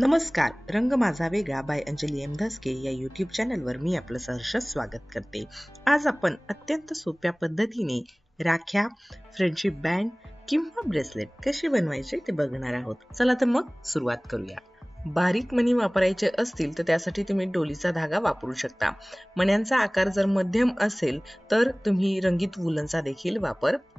नमस्कार रंग माझा वेगळा बाय अंजली एम धसके या युट्यूब चॅनलवर मी आपलं सहर्ष स्वागत करते. आज आपण अत्यंत सोप्या पद्धतीने राख्या फ्रेंडशिप बँड किंवा ब्रेसलेट कसे बनवायचे ते बघणार आहोत. चला तर मग सुरुवात करूया. बारीक मणी वापरायचे असतील तर त्यासाठी तुम्ही डोलीचा धागा वापरू शकता. मण्यांचा आकार जर मध्यम असेल तर तुम्ही रंगीत वुलनचा देखील वापर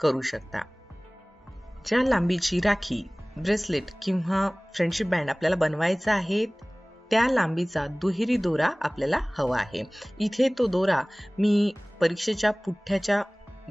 करू शकता. ज्या लांबीची राखी ब्रेसलेट किंवा फ्रेंडशिप बँड आपल्याला बनवायचा आहे त्या लांबीचा दुहेरी दोरा आपल्याला हवा आहे. इथे तो दोरा मी परीक्षेच्या पुठ्ठ्याच्या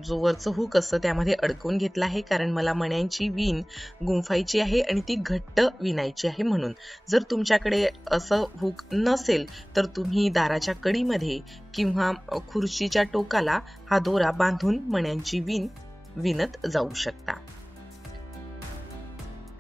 जो वरचं हुक असतं त्यामध्ये अडकवून घेतला आहे कारण मला मण्यांची विण गुंफायची आहे आणि ती घट्ट विणायची आहे म्हणून. जर तुमच्याकडे असं हुक नसेल तर तुम्ही दाराच्या कडीमध्ये किंवा खुर्चीच्या टोकाला हा दोरा बांधून मण्यांची विण विणत जाऊ शकता.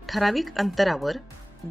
ठराविक अंतरावर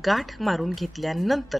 गाठ मारून घेतल्यानंतर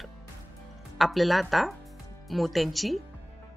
आपल्याला आता मोत्यांची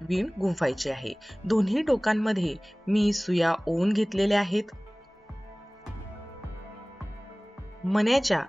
वीण गुंफायची आहे. दोन्ही टोकांमध्ये मी सुया ओवून घेतलेल्या आहेत. मण्याच्या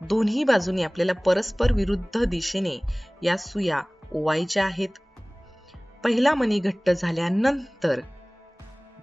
दोन्ही बाजूनी आपल्याला परस्पर विरुद्ध दिशेने या सुया ओवायच्या आहेत. पहिला मणी घट्ट झाल्यानंतर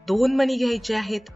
दोन मणी घ्यायचे आहेत.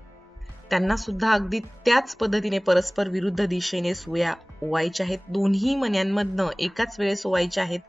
त्यांना सुद्धा अगदी त्याच पद्धतीने परस्पर विरुद्ध दिशेने सुया ओवायच्या आहेत. दोन्ही मन्यांमधनं एकाच वेळेस ओवायच्या आहेत.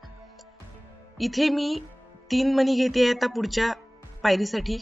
इथे मी तीन मणी घेते आता पुढच्या पायरीसाठी.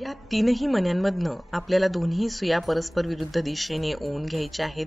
या तीनही मन्यांमधनं आपल्याला दोन्ही सुया परस्पर विरुद्ध दिशेने ओवून घ्यायच्या आहेत.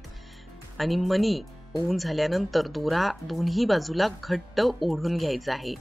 आणि मणी ओवून झाल्यानंतर दोरा दोन्ही बाजूला घट्ट ओढून घ्यायचा आहे.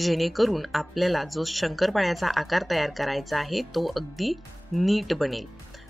जेणेकरून आपल्याला जो शंकरपाळ्याचा आकार तयार करायचा आहे तो अगदी नीट बनेल.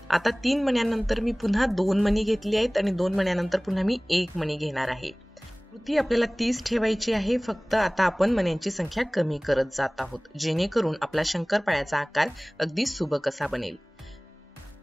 आता तीन मण्यानंतर मी पुन्हा दोन मणी घेतली आहेत आणि दोन मण्यानंतर पुन्हा मी एक मणी घेणार आहे. कृती आपल्याला तीस ठेवायची आहे फक्त आता आपण मण्यांची संख्या कमी करत जात आहोत जेणेकरून आपला शंकरपाळ्याचा आकार अगदी सुबक असा बनेल.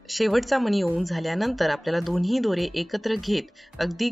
शेवटचा मणी येऊन झाल्यानंतर आपल्याला दोन्ही दोरे एकत्र घेत अगदी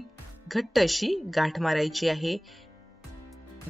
घट्ट अशी गाठ मारायची आहे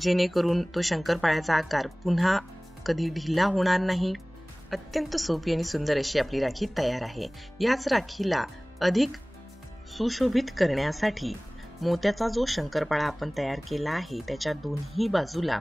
जेणेकरून तो शंकरपाळ्याचा आकार पुन्हा कधी ढिला होणार नाही. अत्यंत सोपी आणि सुंदर अशी आपली राखी तयार आहे. याच राखीला अधिक सुशोभित करण्यासाठी मोत्याचा जो शंकरपाळा आपण तयार केला आहे त्याच्या दोन्ही बाजूला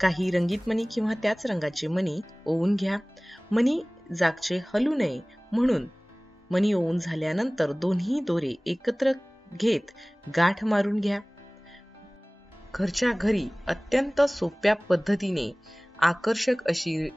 काही रंगीत मणी किंवा त्याच रंगाचे मणी ओवून घ्या. मणी जागचे हलू नये म्हणून मणी ओवून झाल्यानंतर दोन्ही दोरे एकत्र घेत गाठ मारून घ्या. घरच्या घरी अत्यंत सोप्या पद्धतीने आकर्षक अशी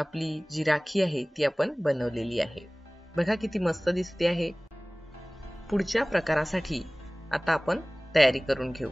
आपली जी राखी आहे ती आपण बनवलेली आहे. बघा किती मस्त दिसते आहे. पुढच्या प्रकारासाठी आता आपण तयारी करून घेऊ.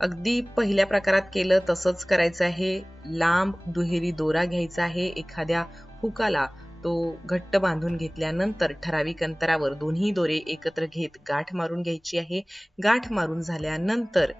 अगदी पहिल्या प्रकारात केलं तसंच करायचं आहे. लांब दुहेरी दोरा घ्यायचा आहे. एखाद्या हुकाला तो घट्ट बांधून घेतल्यानंतर ठराविक अंतरावर दोन्ही दोरे एकत्र घेत गाठ मारून घ्यायची आहे. गाठ मारून झाल्यानंतर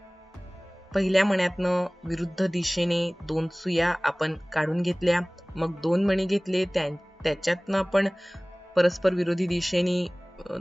पहिल्या मण्यातनं विरुद्ध दिशेने दोन सुया आपण काढून घेतल्या. मग दोन मणी घेतले त्या त्याच्यातनं आपण परस्पर विरोधी दिशेने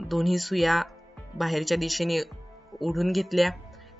दोन्ही सुया बाहेरच्या दिशेने ओढून घेतल्या.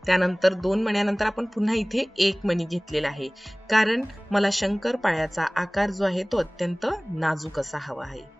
त्यानंतर दोन मण्यानंतर आपण पुन्हा इथे एक मणी घेतलेला आहे. कारण मला शंकर पाळ्याचा आकार जो आहे तो अत्यंत नाजूक असा हवा आहे.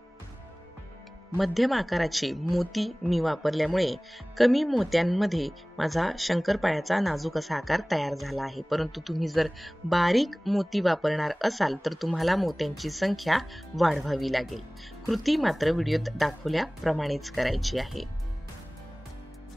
मध्यम आकाराचे मोती मी वापरल्यामुळे कमी मोत्यांमध्ये माझा शंकरपाळ्याचा नाजूक असा आकार तयार झाला आहे. परंतु तुम्ही जर बारीक मोती वापरणार असाल तर तुम्हाला मोत्यांची संख्या वाढवावी लागेल. कृती मात्र व्हिडिओत दाखवल्याप्रमाणेच करायची आहे.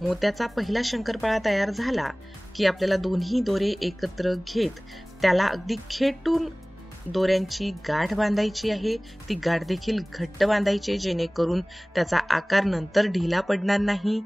मोत्याचा पहिला शंकरपाळा तयार झाला की आपल्याला दोन्ही दोरे एकत्र घेत त्याला अगदी खेटून दोऱ्यांची गाठ बांधायची आहे. ती गाठ देखील घट्ट बांधायची जेणेकरून त्याचा आकार नंतर ढिला पडणार नाही.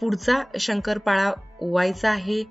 पुढचा शंकरपाळा ओवायचा आहे.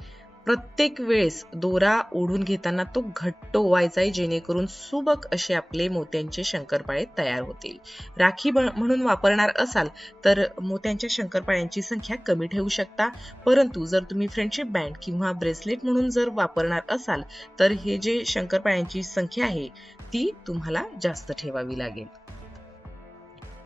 प्रत्येक वेळेस दोरा ओढून घेताना तो घट्ट ओवायचा आहे जेणेकरून सुबक असे आपले मोत्यांचे शंकरपाळे तयार होतील. राखी म्हणून वापरणार असाल तर मोत्यांच्या शंकरपाळ्यांची संख्या कमी ठेवू शकता. परंतु जर तुम्ही फ्रेंडशिप बँड किंवा ब्रेसलेट म्हणून जर वापरणार असाल तर हे जे शंकरपाळ्यांची संख्या आहे ती तुम्हाला जास्त ठेवावी लागेल.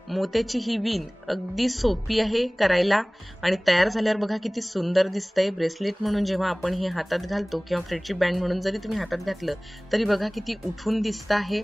मोत्याची ही विण अगदी सोपी आहे करायला. आणि तयार झाल्यावर बघा किती सुंदर दिसतंय ब्रेसलेट म्हणून जेव्हा आपण हे हातात घालतो किंवा फ्रेडची बँड म्हणून जरी तुम्ही हातात घातलं तरी बघा किती उठून दिसत आहे.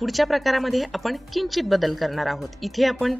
पुढच्या प्रकारामध्ये आपण किंचित बदल करणार आहोत. इथे आपण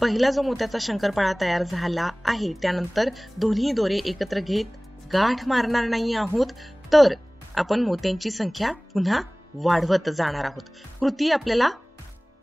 पहिला जो मोत्याचा शंकरपाळा तयार झाला आहे त्यानंतर दोन्ही दोरे एकत्र घेत गाठ मारणार नाही आहोत तर आपण मोत्यांची संख्या पुन्हा वाढवत जाणार आहोत. कृती आपल्याला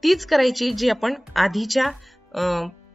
तीच करायची जी आपण आधीच्या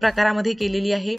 प्रकारामध्ये केलेली आहे.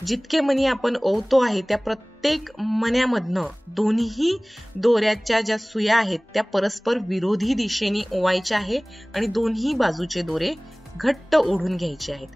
जितके मणी आपण ओवतो आहे त्या प्रत्येक मण्यामधनं दोन्ही दोऱ्याच्या ज्या सुया आहेत त्या परस्पर विरोधी दिशेने ओवायच्या आहे आणि दोन्ही बाजूचे दोरे घट्ट ओढून घ्यायचे आहेत.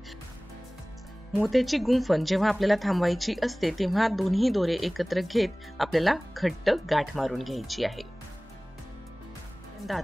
मोत्याची गुंफण जेव्हा आपल्याला थांबवायची असते तेव्हा दोन्ही दोरे एकत्र घेत आपल्याला घट्ट गाठ मारून घ्यायची आहे.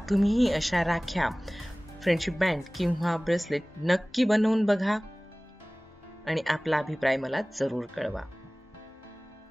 तुम्हीही अशा राख्या फ्रेंडशिप बँड किंवा ब्रेसलेट नक्की बनवून बघा आणि आपला अभिप्राय मला जरूर कळवा.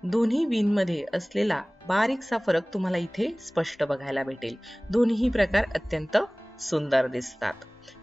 दोन्ही विनमध्ये असलेला बारीकसा फरक तुम्हाला इथे स्पष्ट बघायला भेटेल. दोन्ही प्रकार अत्यंत सुंदर दिसतात.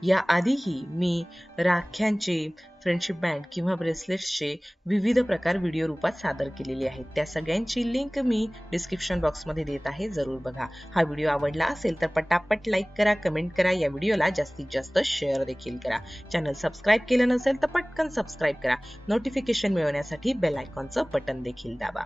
या आधीही मी राख्यांचे फ्रेंडशिप बँड किंवा ब्रेसलेट्सचे विविध प्रकार व्हिडिओ रूपात सादर केलेले आहेत. त्या सगळ्यांची लिंक मी डिस्क्रिप्शन बॉक्समध्ये देत आहे जरूर बघा. हा व्हिडिओ आवडला असेल तर पटापट लाईक करा कमेंट करा या व्हिडिओला जास्तीत जास्त शेअर देखील करा. चॅनल सबस्क्राईब केलं नसेल तर पटकन सबस्क्राईब करा. नोटिफिकेशन मिळवण्यासाठी बेल आयकॉनचं बटन देखील दाबा.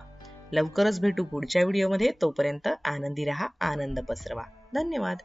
लवकरच भेटू पुढच्या व्हिडिओमध्ये तोपर्यंत आनंदी रहा आनंद पसरवा. धन्यवाद.